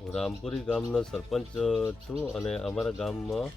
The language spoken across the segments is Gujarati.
હું રામપુરી ગામનો સરપંચ છું અને અમારા ગામમાં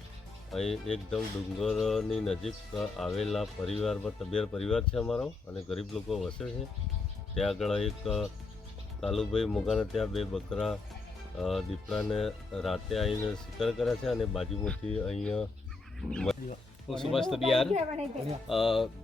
અહીં એકદમ ડુંગરની નજીક આવેલા પરિવારમાં તબિયાર પરિવાર છે અમારો અને ગરીબ લોકો વસે છે. ત્યાં આગળ એક કાલુભાઈ મોગાને ત્યાં બે બકરા દીપડાને રાતે આવીને શિકાર કર્યા છે અને બાજુમાંથી અહીંયા સુભાષ તબિયાર.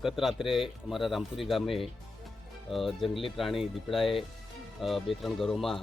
ગત રાત્રે અમારા રામપુરી ગામે જંગલી પ્રાણી દીપડાએ બે ત્રણ ઘરોમાં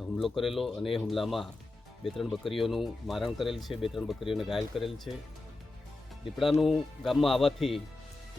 હુમલો કરેલો અને એ હુમલામાં બે ત્રણ બકરીઓનું મારણ કરેલ છે, બે ત્રણ બકરીઓને ઘાયલ કરેલ છે. દીપડાનું ગામમાં આવવાથી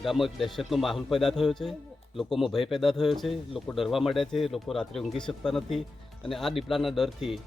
ગામમાં એક દહેશતનો માહોલ પેદા થયો છે. લોકોમાં ભય પેદા થયો છે. લોકો ડરવા માંડ્યા છે. લોકો રાત્રે ઊંઘી શકતા નથી અને આ દીપડાના ડરથી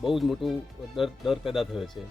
બહુ જ મોટું ડર ડર પેદા થયો છે.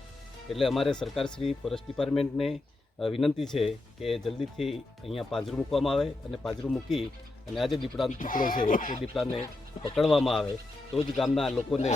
એટલે અમારે સરકારશ્રી, ફોરેસ્ટ ડિપાર્ટમેન્ટને વિનંતી છે કે જલ્દીથી અહીંયા પાંજરું મૂકવામાં આવે અને પાંજરું મૂકી અને આ જે દીપડાનો દીપડો છે, એ દીપડાને પકડવામાં આવે, તો જ ગામના લોકોને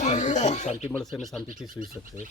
શાંતિ મળશે અને શાંતિથી સૂઈ શકશે.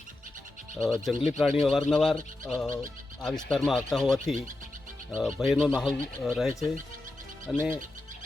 જંગલી પ્રાણીઓ અવારનવાર આ વિસ્તારમાં આવતા હોવાથી ભયનો માહોલ રહે છે. અને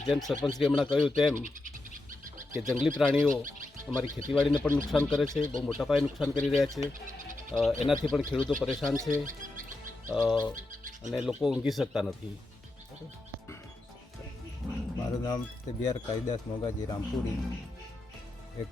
જેમ સરપંચશ્રી હમણાં કહ્યું તેમ કે જંગલી પ્રાણીઓ અમારી ખેતીવાડીને પણ નુકસાન કરે છે, બહુ મોટા પાયે નુકસાન કરી રહ્યા છે. એનાથી પણ ખેડૂતો પરેશાન છે. અને લોકો ઊંઘી શકતા નથી. મારું નામ બિહાર કાલિદાસ મોગાજી રામપુરી. એક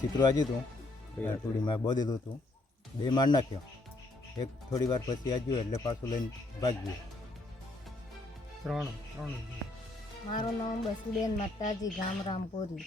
શીતરું આજ્યું હતું. રામપુરીમાં બોધેલું હતું. બે માર નાખ્યો. એક થોડી વાર પછી આજ્યું એટલે પાછું લઈને ભાગ્યું. ત્રણ ત્રણ. મારું નામ બસુબેન મટ્ટાજી ગામ રામપુરી.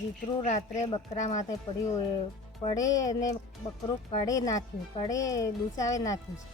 દીકરો રાત્રે બકરા માથે પડ્યું એ પડે અને બકરું કડે નાખ્યું કડે દુસાવે નાખ્યું છે.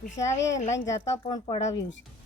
દુસાવે લઈને જતા પણ પડાવ્યું છે.